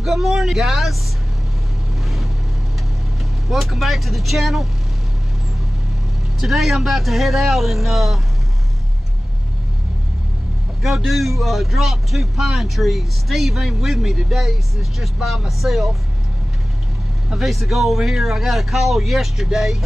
Well, good morning, guys. Welcome back to the channel. Today I'm about to head out and uh, go do uh, drop two pine trees. Steve ain't with me today, so it's just by myself. I am to go over here. I got a call yesterday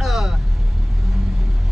uh,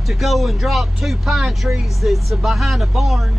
to go and drop two pine trees that's behind a barn.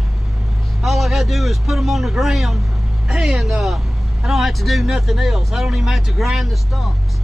All I gotta do is put them on the ground and uh, I don't have to do nothing else. I don't even have to grind the stumps.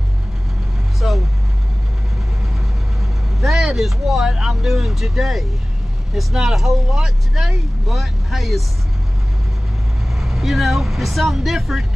So that is what I'm doing today. It's not a whole lot today, but hey, it's, you know, it's something different.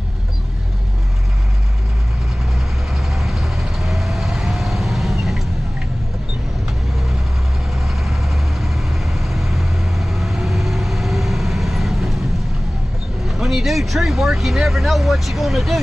Tree work, you never know what you're going to do.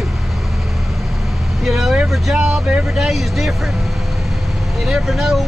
You know, every job, every day is different. You never know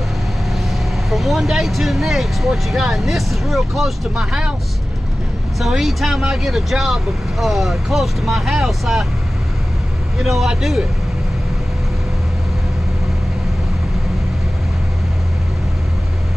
from one day to the next what you got. And this is real close to my house. So anytime I get a job uh, close to my house, I, you know, I do it.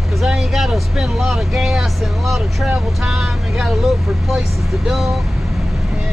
Because I ain't got to spend a lot of gas and a lot of travel time and got to look for places to dump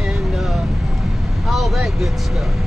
and uh, all that good stuff.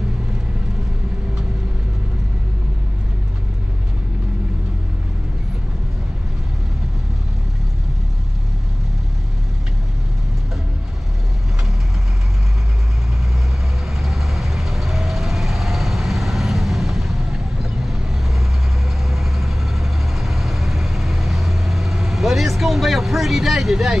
pretty day today.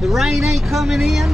The rain ain't coming in.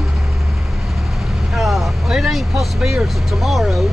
Uh, it ain't supposed to be here until tomorrow.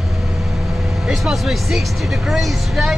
It's supposed to be 60 degrees today.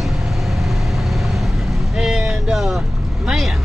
And uh, man,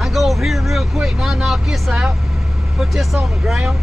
I go over here real quick and I knock this out, put this on the ground,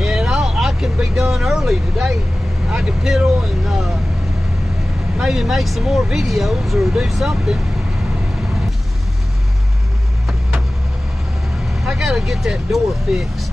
and I'll, i can be done early today. I can piddle and uh, maybe make some more videos or do something. I gotta get that door fixed.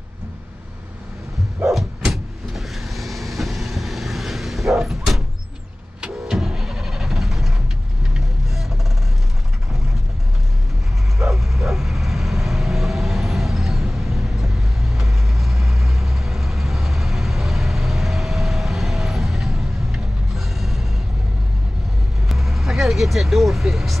Get that door fixed.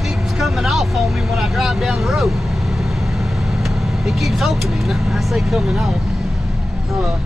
It keeps coming off on me when I drive down the road. It keeps opening. I say coming off. Uh,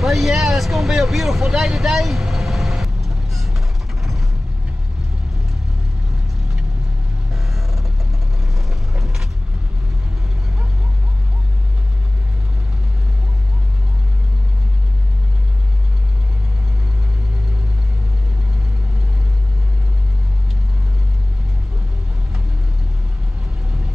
but yeah, it's going to be a beautiful day today.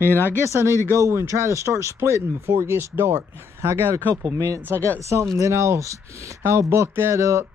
And I guess I need to go and try to start splitting before it gets dark. I got a couple minutes. I got something, then I'll, I'll buck that up.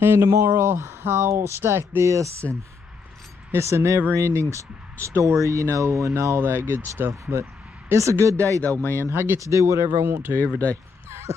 And tomorrow I'll stack this and it's a never ending story, you know, and all that good stuff. But it's a good day though, man. I get to do whatever I want to every day.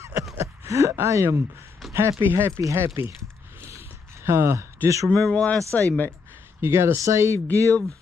I am happy, happy, happy. uh, just remember what I say, man. You got to save, give,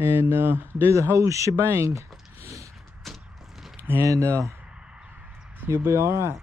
and uh, do the whole shebang. And uh, you'll be all right.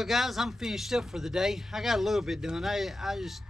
Well, guys, I'm finished up for the day. I got a little bit done. I, I just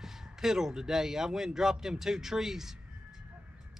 piddled today. I went and dropped them two trees,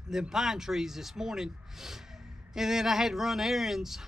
them pine trees this morning. And then I had to run errands.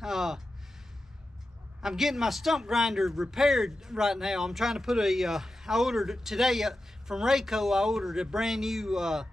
Uh, I'm getting my stump grinder repaired right now. I'm trying to put a. Uh, I ordered today uh, from Rayco, I ordered a brand new uh,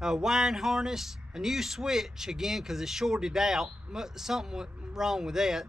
wiring harness, a new switch again because it shorted out. Something went wrong with that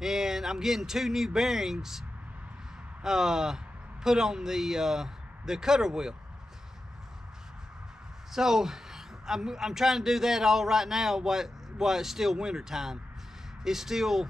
and I'm getting two new bearings uh, put on the uh, the cutter wheel. So I'm, I'm trying to do that all right now while, while it's still winter time. It's still,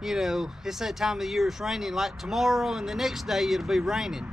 you know, it's that time of year it's raining like tomorrow and the next day it'll be raining.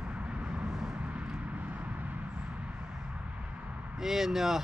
And uh,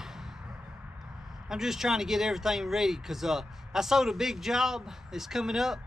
I'm just trying to get everything ready because uh, I sold a big job that's coming up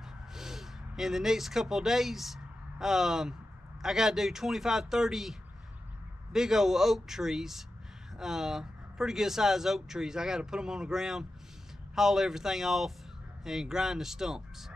in the next couple days. Um, I got to do 25, 30 big old oak trees. Uh, pretty good size oak trees. I got to put them on the ground, haul everything off, and grind the stumps.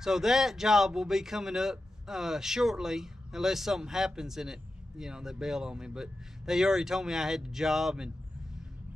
So that job will be coming up uh, shortly, unless something happens in it. You know, they bail on me. But they already told me I had the job and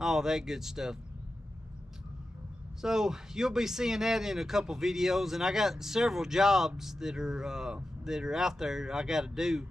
all that good stuff. So you'll be seeing that in a couple videos, and I got several jobs that are uh, that are out there I got to do.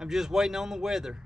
I'm just waiting on the weather.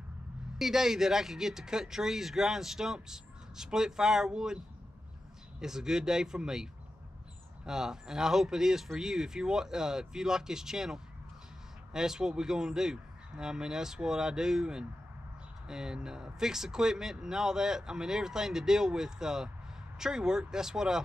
Any day that I could get to cut trees, grind stumps, split firewood, it's a good day for me. Uh, and I hope it is for you. If you uh, if you like this channel, that's what we're going to do. I mean, that's what I do, and and uh, fix equipment and all that. I mean, everything to deal with uh, tree work. That's what I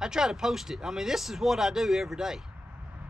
I try to post it. I mean, this is what I do every day.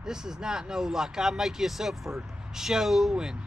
This is not no like I make this up for show and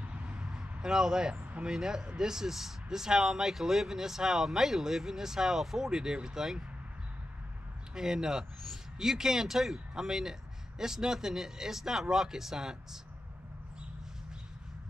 and all that. I mean, that this is this is how I make a living. This is how I made a living. This is how I afforded everything. And uh, you can too. I mean, it's nothing. It's not rocket science.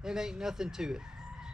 It ain't nothing to it.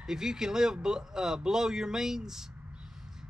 If you can live uh, below your means,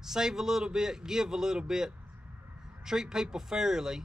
save a little bit, give a little bit, treat people fairly,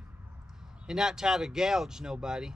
and not try to gouge nobody,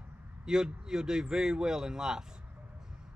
you'll you'll do very well in life.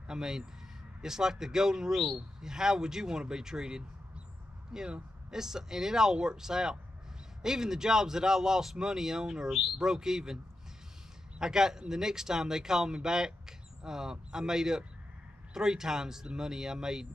I mean, it's like the golden rule. How would you want to be treated? You know, it's and it all works out even the jobs that I lost money on or broke even, I got the next time they called me back, uh, I made up three times the money I made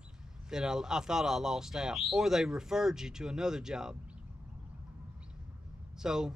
that I, I thought I lost out, or they referred you to another job. So,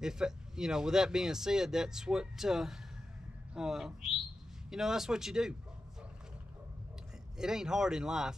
if you know, with that being said, that's what uh, uh, you know. That's what you do. It ain't hard in life.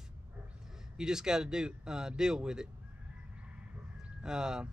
You just got to do uh, deal with it. Uh,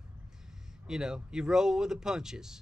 you know, you roll with the punches.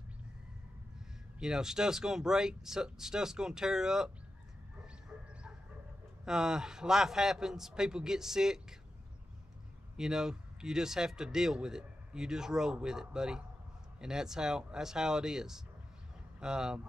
You know, stuff's gonna break, stuff's gonna tear up. Uh, life happens, people get sick. You know, you just have to deal with it. You just roll with it, buddy. And that's how that's how it is. Um,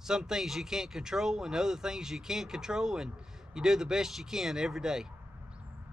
some things you can't control and other things you can't control and you do the best you can every day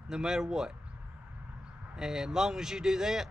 no matter what and long as you do that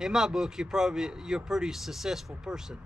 in my book, you're probably you're a pretty successful person,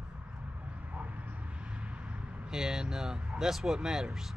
and uh, that's what matters.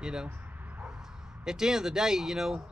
You know, at the end of the day, you know,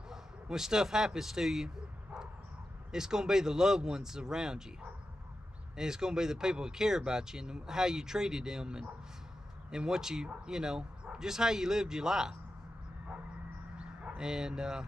when stuff happens to you, it's going to be the loved ones around you, and it's going to be the people who care about you and how you treated them, and and what you you know, just how you lived your life, and. Uh,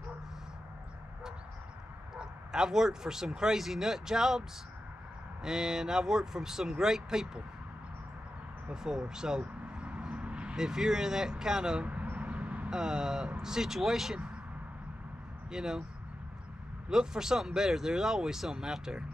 I've worked for some crazy nut jobs and I've worked for some great people before. So if you're in that kind of uh, situation, you know, look for something better. There's always something out there.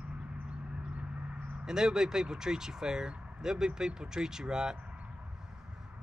And there'll be people treat you fair. There'll be people treat you right.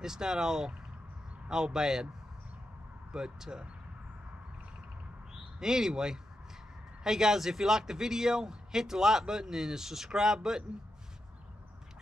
It's not all all bad. But uh, anyway, Hey guys, if you like the video, hit the like button and the subscribe button.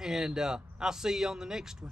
And uh, I'll see you on the next one.